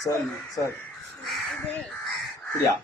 சரி சரி. இப்படியா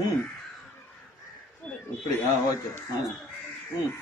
ம். இப்படி ஆ ஓகே. ஆ. ம்.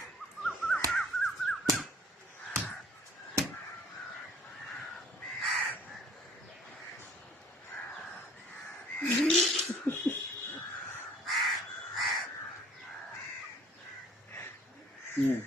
ம்.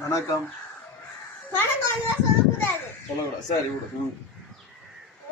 வணக்கம். சரி விடு. ம்.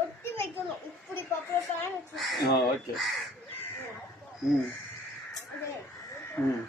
ஒட்டி வைக்கணும். இப்படி பக்கம் ஃபேன் வச்சு. ஆ ஓகே ம். ம்.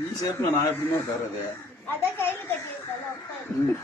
ஈ ஷேப்ல நான் எப்படிமா உட்காருது அதான் கையில கட்டியிருக்கேன் உட்காந்து ம்.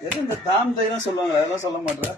எது இந்த தாம் தைலாம் சொல்லுவாங்க அதெல்லாம் சொல்ல மாட்டேற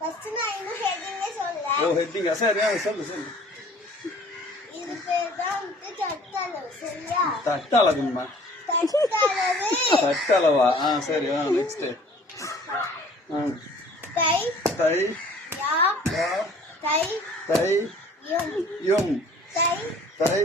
ஃபர்ஸ்ட் நான் இன்னும் ஹெட்டிங்கே சொல்லல ஓ ஹெட்டிங்கா சரி சொல்லு சொல்லு வந்து தட்டளவு ஆ சரி ஆ நெக்ஸ்ட் ஆ தை தை யா யா தை தை யும் யும் தை தை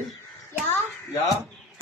யா யா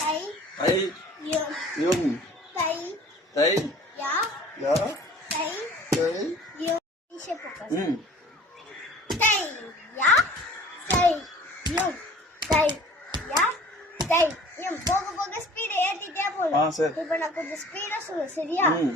தை தை யும் யும் தை தை யா யா தை தை யும் ம் தை யா தை யும் தை யா தை யும் போக போக ஸ்பீட் ஏத்திட்டே போகணும் இப்போ நான் கொஞ்சம் ஸ்பீடா சொல்லுவேன் சரியா ம்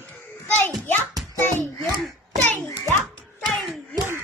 தையா தையும் தையா தையும்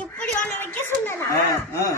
இப்படி ஒண்ணு வைக்க சொன்னா.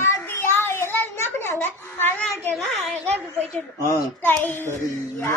அது யா எல்லாம் என்ன பண்ணாங்க கர்நாடகா எல்லாம் இப்படி போயிட்டு இருந்தோம். ஆ தையா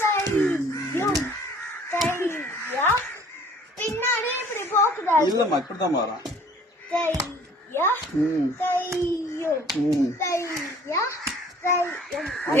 தையும் தையா பின்னாடி இப்படி போகக்கூடாது இல்லம்மா இப்படிதான் வரான் தையா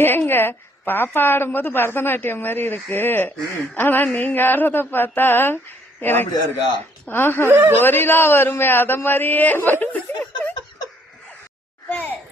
ஏங்க பாப்பா ஆடும்போது பரதநாட்டியம் மாதிரி இருக்கு. ஆனா நீங்க ஆடுறத பார்த்தா எனக்கு அப்படியா இருக்கா? ஆஹா, கொரிலா வருமே அத மாதிரியே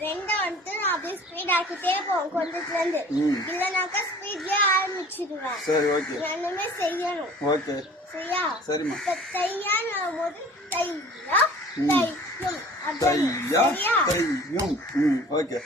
ரெண்டா வந்துட்டு நான் அப்படியே ஸ்பீட் ஆக்கிட்டே போவேன் கொஞ்சத்துல இருந்து ம். இல்லனாக்கா ஸ்பீட்லயே ஆரம்பிச்சிடுவேன் சரி ஓகே. ரெண்டுமே செய்யணும். ஓகே. சரியா? சரிம்மா. இப்ப தையான் போது தையா ம். தையும். அதான் தையா தையும் ம். ஓகே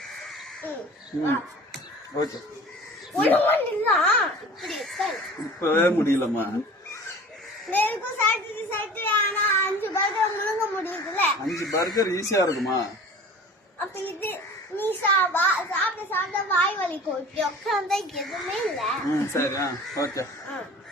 ம் ஓகே இப்பவே முடியலம்மா. அஞ்சு பர்கர் ஈஸியா இருக்குமா? அப்ப இது நீ சாவா சாப்பிட சாப்பிட வாய் வலி கொட்டி உட்காந்து எதுவுமே இல்ல. ம் சரி ஆ ஓகே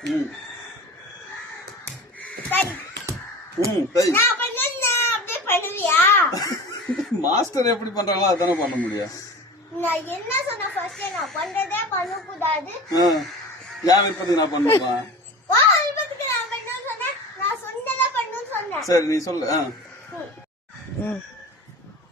ம். சரி. ம் சரி. பண்ணுவியா? மாஸ்டர் எப்படி பண்றாங்களோ அதானே பண்ண முடியும். நான் என்ன சொன்ன ஃபர்ஸ்ட் நான் பண்றதே பண்ணக்கூடாது. ஆ என் விருப்பத்துக்கு நான் பண்ணுமா? வா அல்பத்துக்கு நான் பண்ணணும்னு சொன்னேன். நான் சொன்னதை பண்ணணும்னு சொன்னேன். சரி நீ சொல்லு ஆ. ம்.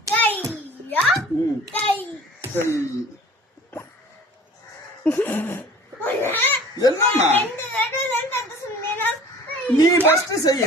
கையா கை. சரி. ஒண்ணு, என்னம்மா நீ ஃபர்ஸ்ட் செய்ய.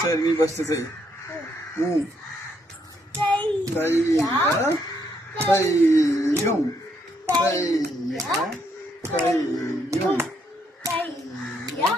Serginho gosta de fazer. Um. Taia. Taião. Taia. Taião. Taia.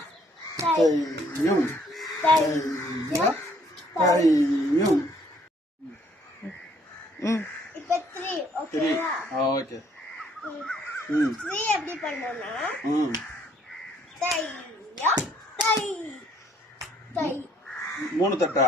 Taião. Taia. Taião. Mm. இப்ப த்ரீ ஓகேவா ஓகே த்ரீ எப்படி பண்ணோம்னா தையா தை மூணு தட்டா?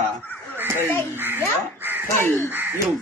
தையும்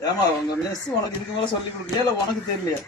ஏமா உங்க மிஸ் உனக்கு இதுக்கு மேல சொல்லி கொடுக்கலையா? உனக்கு தெரியலையா?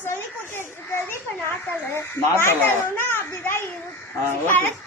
நான் சொல்லி கொடுத்துட்டு இருக்கிறது இப்ப நாட்டல நாட்டலவுனா அப்படிதான் இருக்கும்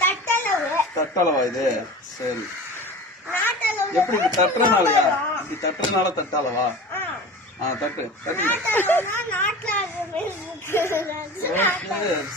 தட்டளவு? தட்டளவா இது சரி எப்படி தட்டுறனாலயா இப்படி தட்டுறனால தட்டாளவா தட்டு தட்டு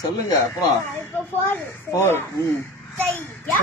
சொல்லுங்க அப்புறம். போர் ம். தையா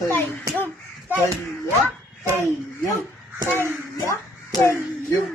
தையும் தையா தையும் தையா தையும்.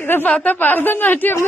இத பார்த்தா பரதநாட்டியம்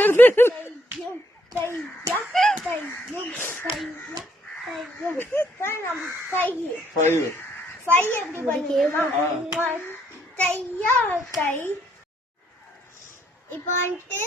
தை இப்போ வந்துட்டு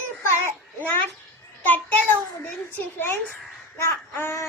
நான் தட்டலை முடிஞ்சு ஃப்ரெண்ட்ஸ்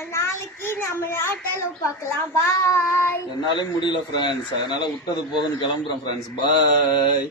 நாளைக்கு நம்ம ஆட்டோல பார்க்கலாம். பாய் என்னாலே முடியல ஃப்ரெண்ட்ஸ் அதனால விட்டது போதும்னு கிளம்புறேன் ஃப்ரெண்ட்ஸ் பாய்